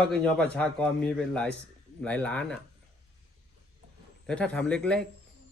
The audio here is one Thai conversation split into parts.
ปกยอประชากรมีเป็นหลายหลายล้านอะแต่ถ้าทำเล็ก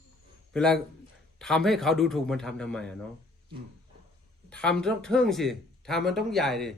ๆ เวลาทำให้เขาดูถูกมันทำทำไมอะเนาะทำต้องเทิงสิทำมันต้องใหญ่ดิ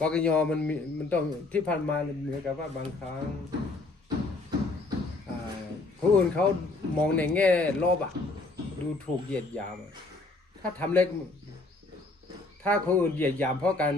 ปกยอมันมีมันต้องที่ผ่านมาเหมือนกับว่าบางครั้งอ่าคนอื่นเขามองในแง่ลบอะดูถูกเหยียดหยาม ถ้าทำเล็ก ถ้าคนอื่นเหยียดหยามเพราะการ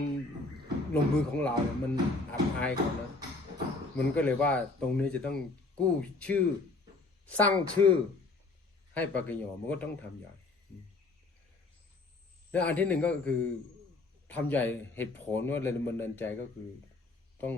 ลงมือของเราเนี่ยมันอับอายเขานะมันก็เลยว่าตรงนี้จะต้องกู้ชื่อ สร้างชื่อ ให้ปากกยอมันก็ต้องทำใหญ่และอันที่หนึ่งก็คือทำใหญ่เหตุผลว่าแรงบันดาลใจก็คือต้อง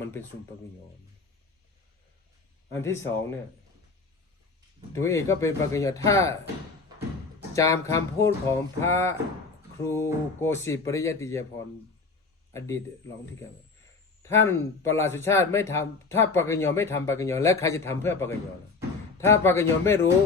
มันเป็นสุนปากกยออันที่สองเนี่ย ตัวเองก็เป็นปากกยอถ้าจามคำพูดของพระครูโกศิปริยติยพร อดีตรองที่การท่านประหลาดสุชาติไม่ทำถ้าปากกยอไม่ทำปากกยอและใครจะทำเพื่อปากกยอล่ะถ้าปากกยอไม่รู้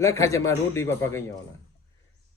และใครจะมารู้ดีกว่าปากกยอล่ะ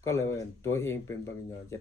ก็เลยตัวเองเป็นปากกยอจะ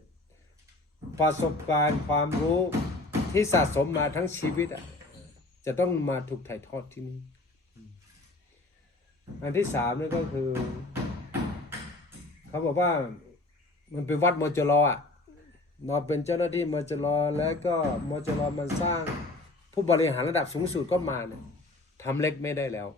ประสบการณ์ความรู้ที่สะสมมาทั้งชีวิตอะจะต้องมาถูกถ่ายทอดที่นี่ อันที่สามนี่ก็คือ เขาบอกว่ามันเป็นวัดมจรอะ มาเป็นเจ้าหน้าที่มจรแล้วก็มจรมันสร้างผู้บริหารระดับสูงสุดก็มาเนี่ยทำเล็กไม่ได้แล้ว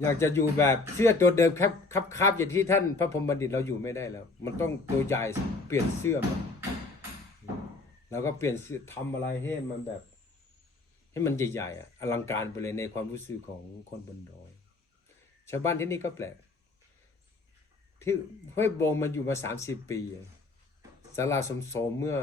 อยากจะอยู่แบบเสื้อตัวเดิมครับครับครับอย่างที่ท่านพระพรหมบัณฑิตเราอยู่ไม่ได้แล้ว มันต้องตัวใหญ่เปลี่ยนเสื้อมาแล้วก็เปลี่ยนเสื้อทำอะไรให้มันแบบ ให้มันใหญ่ๆอะอลังการไปเลยในความรู้สึกของคนบนดอยชาวบ้านที่นี่ก็แปลก ที่ห้วยโบงมันอยู่มาสามสิบปีอะศาลาสมโสมเมื่อ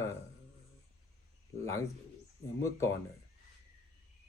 หลังเมื่อก่อน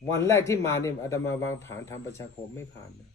วันแรกที่มาเนี่ยอาตมาวางผานทำประชาคมไม่ผ่านนะ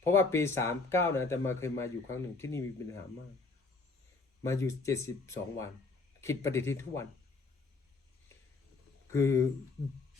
เพราะว่าปีสามเก้านะอาตมาเคยมาอยู่ครั้งหนึ่งที่นี่มีปัญหามาก มาอยู่เจ็ดสิบสองวัน คิดปฏิทินทุกวัน คือ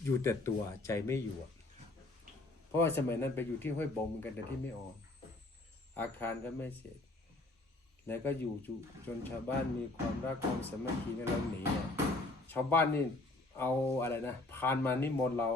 อยู่แต่ตัวใจไม่อยู่เพราะว่าสมัยนั้นไปอยู่ที่ห้วยบงเหมือนกันแต่ที่ไม่ออก อาคารก็ไม่เสร็จแล้วก็อยู่จนชาวบ้านมีความรักความสามัคคีกันเราหนีอะชาวบ้านนี่เอาอะไรนะพานมานิมนต์เรา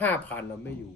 ห้าพันเราไม่อยู่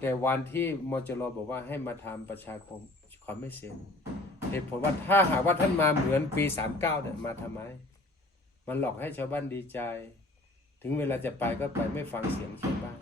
แต่วันที่มจรบอกว่าให้มาทำประชาคมขอไม่เซ็นเหตุผลว่าถ้าหากว่าท่านมาเหมือนปีสามเก้าเนี่ยมาทำไม มันหลอกให้ชาวบ้านดีใจ ถึงเวลาจะไปก็ไปไม่ฟังเสียงชาวบ้าน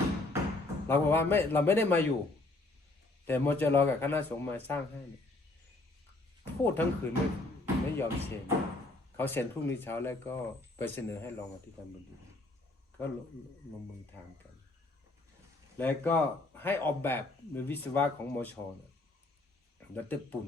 เราบอกว่าไม่เราไม่ได้มาอยู่ แต่มจรกับคณะสงฆ์มาสร้างให้เนี่ยพูดทั้งคืนไม่ไม่ยอมเซ็นเขาเซ็นพรุ่งนี้เช้าแล้วก็ไปเสนอให้รองอธิการบดีก็ลงมือทำกัน แล้วก็ให้ออกแบบเป็นวิศวะของมชเนี่ยรัตปุ่น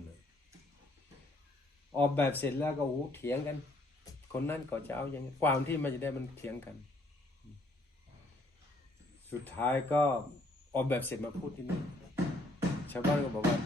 ออกแบบเสร็จแล้วก็โอ้เถียงกัน คนนั้นก็จะเอาอย่างนี้ความที่มันจะได้มันเถียงกัน สุดท้ายก็ออกแบบเสร็จมาพูดที่นี่ ชาวบ้านก็บอกว่า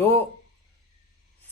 ตุ๊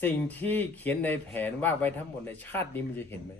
สิ่งที่เขียนในแผนว่าไว้ทั้งหมดในชาตินี้มันจะเห็นไหม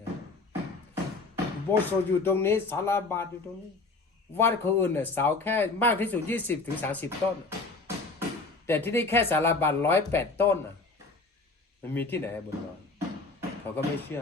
โบสถ์อยู่ตรงนี้ศาลาบาทอยู่ตรงนี้วัดคนอื่นเนี่ยเสาแค่มากที่สุดยี่สิบถึงสาสิบต้น แต่ที่นี่แค่ศาลาบาทร้อยแปดต้นอะ มันมีที่ไหนบนดอยเขาก็ไม่เชื่อ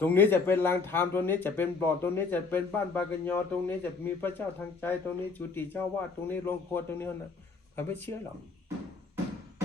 ตรงนี้จะเป็นลางทามตรงนี้จะเป็นบ่อตรงนี้จะเป็นบ้านบากันยอตรงนี้จะมีพระเจ้าทางใจ ตรงนี้จุติเจ้าวาดตรงนี้โรงครัวตรงนี้นะ เขาไม่เชื่อหรอก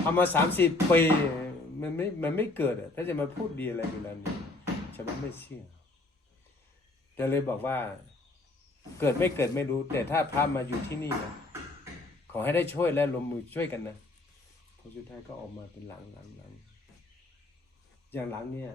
ทำมาสามสิบปีมันไม่มันไม่เกิดอะถ้าจะมาพูดดีอะไรกันแล้วนี้ชาวบ้านไม่เชื่อแต่เลยบอกว่า เกิดไม่เกิดไม่รู้ แต่ถ้าพามาอยู่ที่นี่นะขอให้ได้ช่วยและลงมือช่วยกันนะผลสุดท้ายก็ออกมาเป็นหลังหลังหลังอย่างหลังเนี่ย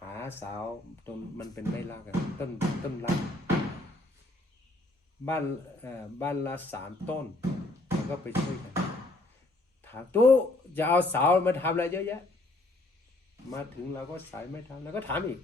หาสาวต้นมันเป็นไม่รักอะต้นต้นรักบ้านเอ่อบ้านละสามต้นเราก็ไปช่วยกันามตู้จะเอาเสามาทำอะไรเยอะแยะ มาถึงเราก็สายไม่ทำแล้วก็ถามอีก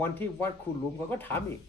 วันที่วัดขุดหลุมเขาก็ถามอีก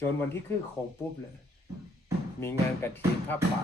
จนวันที่ขึ้นของปุ๊บเลยมีงานกระถิ่นผ้าป่า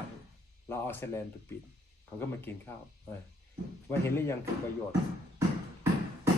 เราเอาแสลนไปปิด เขาก็มากินข้าวว่าเห็นหรือยังคือประโยชน์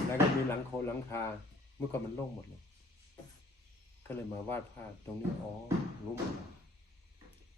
แล้วก็มีหลังโคหลังคา เมื่อก่อนมันโล่งหมดเลย ก็เลยมาวาดภาพตรงนี้อ๋อรู้หมดแล้ว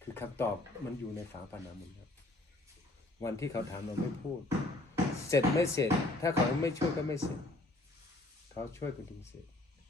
คือคำตอบมันอยู่ในฝาผนังหมดแล้ว วันที่เขาถามเราไม่พูด เสร็จไม่เสร็จ ถ้าเขาไม่ช่วยก็ไม่เสร็จ เขาช่วยก็ถึงเสร็จ